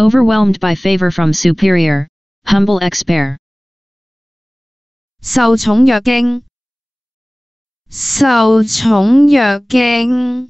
overwhelmed by favor from superior, humble expert. 受寵若驚，受寵若驚。